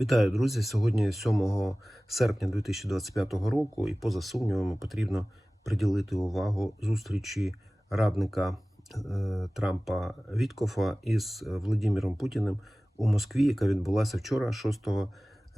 Вітаю, друзі! Сьогодні 7 серпня 2025 року, і поза сумнівами потрібно приділити увагу зустрічі радника е, Трампа Віткофа із Владимиром Путіним у Москві, яка відбулася вчора, 6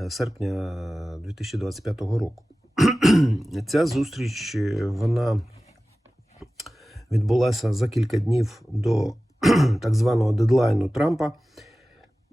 серпня 2025 року. Ця зустріч е, вона відбулася за кілька днів до так званого дедлайну Трампа,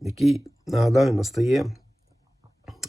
який нагадаю настає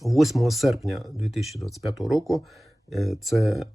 8 серпня 2025 року. Е, Це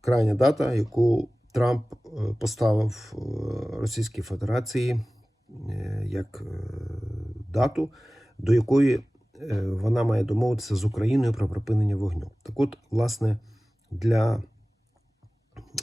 крайня дата, яку Трамп е, поставив е, Російській Федерації як дату, до якої вона має домовитися з Україною про припинення вогню. Так от, власне, для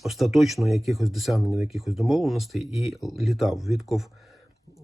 остаточно якихось досягнення якихось домовленостей і літав Вітков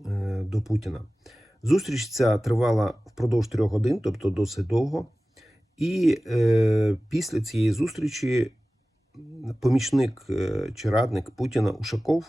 е, до Путіна. Зустріч ця тривала впродовж трьох годин, тобто досить довго. І е, після цієї зустрічі помічник е, чи радник Путіна Ушаков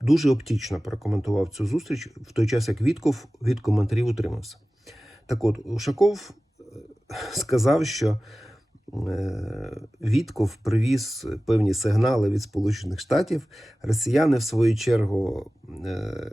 дуже оптічно прокоментував цю зустріч, в той час як Вітков від коментарів утримався. Так от, Ушаков е, сказав, що е, Вітков привіз певні сигнали від Сполучених Штатів. Росіяни, в свою чергу, е,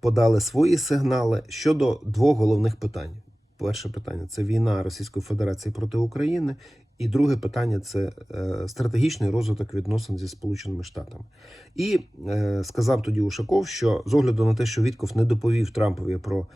подали свої сигнали щодо двох головних питань. Перше питання це війна Російської Федерації проти України, і друге питання це е, стратегічний розвиток відносин зі Сполученими Штатами. І е, сказав тоді Ушаков, що з огляду на те, що Вітков не доповів Трампові про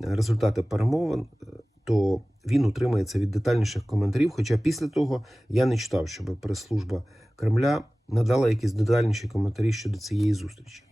результати перемовин, е, то він утримається від детальніших коментарів. Хоча після того я не читав, щоб прес-служба Кремля надала якісь детальніші коментарі щодо цієї зустрічі.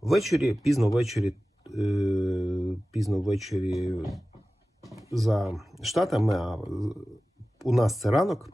Ввечері, пізно ввечері, е, пізно ввечері за штатами, а у нас це ранок.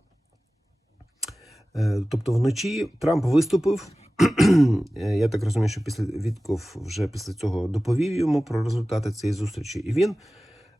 Е, Тобто вночі Трамп виступив. Е, Я так розумію, що після Вітков вже після цього доповів йому про результати цієї зустрічі, і він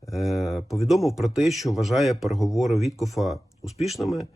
е, повідомив про те, що вважає переговори Віткофа успішними,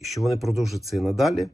що вони продовжаться і надалі.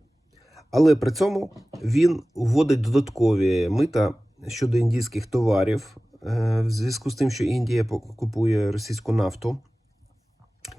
Але при цьому він вводить додаткові мита щодо індійських товарів е, в зв'язку з тим, що Індія купує російську нафту.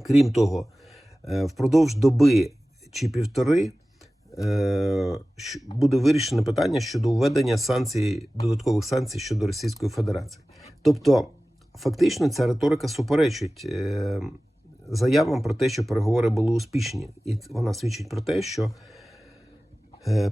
Крім того, е, впродовж доби чи півтори е, буде вирішено питання щодо введення санкцій, додаткових санкцій щодо Російської Федерації. Тобто, фактично, ця риторика суперечить заявам про те, що переговори були успішні, і вона свідчить про те, що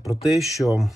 про те, що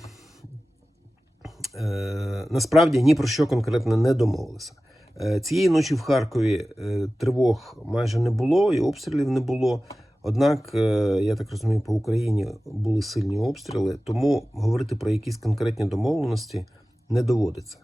е, насправді ні про що конкретно не домовилися. Е, Цієї ночі в Харкові е, тривог майже не було і обстрілів не було. Однак, е, я так розумію, по Україні були сильні обстріли, тому говорити про якісь конкретні домовленості не доводиться.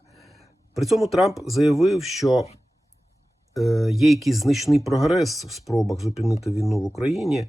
При цьому Трамп заявив, що е, є якийсь значний прогрес в спробах зупинити війну в Україні,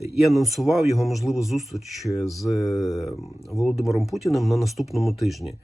і анонсував його можливу зустріч з е, Володимиром Путіним на наступному тижні.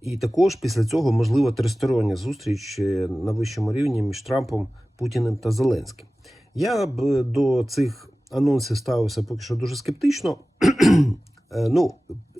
І також після цього можлива тристороння зустріч е, на вищому рівні між Трампом, Путіним та Зеленським. Я б до цих анонсів ставився поки що дуже скептично. Е, ну,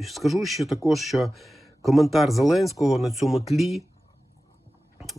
скажу ще також, що коментар Зеленського на цьому тлі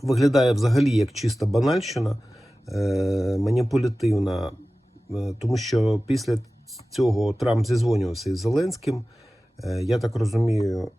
виглядає взагалі як чиста банальщина, е, маніпулятивна, е, тому що після цього Трамп зізвонювався із Зеленським. Е, Я так розумію,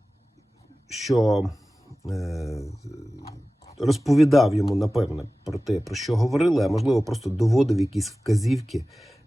що е, розповідав йому, напевне, про те, про що говорили, а можливо, просто доводив якісь вказівки,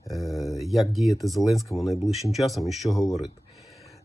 е, як діяти Зеленському найближчим часом і що говорити.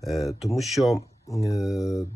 Е, Тому що е,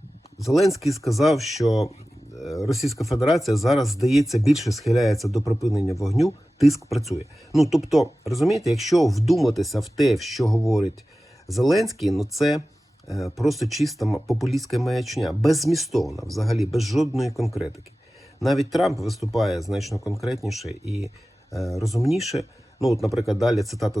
Зеленський сказав, що е, Російська Федерація зараз, здається, більше схиляється до припинення вогню, тиск працює. Ну тобто, розумієте, якщо вдуматися в те, що говорить Зеленський, ну це е, просто чиста популістська маячня, беззмістовна, взагалі, без жодної конкретики. Навіть Трамп виступає значно конкретніше і е, розумніше. Ну, от, наприклад, далі цитата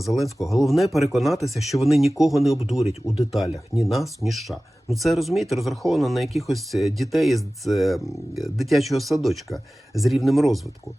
Зеленського: головне переконатися, що вони нікого не обдурять у деталях, ні нас, ні США. Ну це розумієте, розраховано на якихось е, дітей з е, дитячого садочка з рівнем розвитку.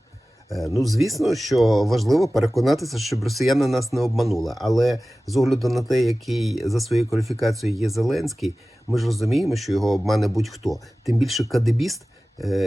Е, Ну, звісно, що важливо переконатися, щоб росіяни нас не обманули. Але з огляду на те, який за своєю кваліфікацією є Зеленський, ми ж розуміємо, що його обмане будь-хто. Тим більше кадебіст,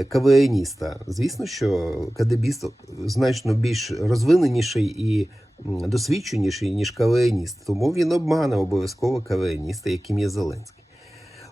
КВНіста. Звісно, що КДБіст значно більш розвиненіший і досвідченіший, ніж КВНіст. Тому він обмане обов'язково КВНіста, яким є Зеленський.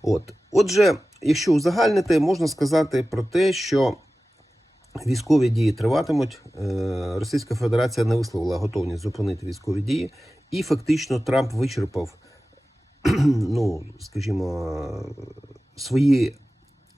От. Отже, якщо узагальнити, можна сказати про те, що військові дії триватимуть. Е, Російська Федерація не висловила готовність зупинити військові дії, і фактично Трамп вичерпав, ну скажімо, свої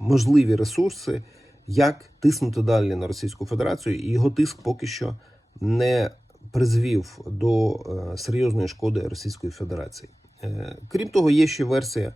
можливі ресурси, як тиснути далі на Російську Федерацію, і його тиск поки що не призвів до е, серйозної шкоди Російської Федерації. Е, Крім того, є ще версія,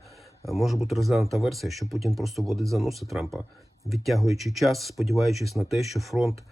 е, може бути розглянута версія, що Путін просто водить за носи Трампа, відтягуючи час, сподіваючись на те, що фронт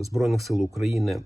Збройних сил України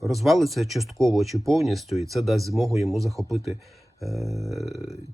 розвалиться частково чи повністю, і це дасть змогу йому захопити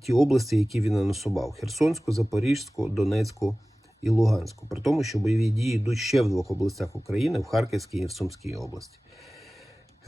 ті області, які він анонсував: Херсонську, Запорізьку, Донецьку і Луганську. При тому, що бойові дії йдуть ще в двох областях України в Харківській і в Сумській області.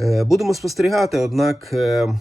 Е, Будемо спостерігати, однак е,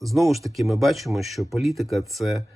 знову ж таки ми бачимо, що політика це е,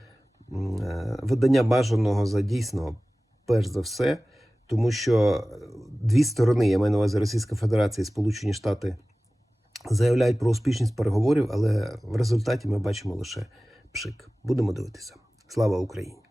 видання бажаного за дійсного, перш за все, тому що дві сторони, я маю на увазі Російська Федерація і Сполучені Штати, заявляють про успішність переговорів, але в результаті ми бачимо лише пшик. Будемо дивитися. Слава Україні!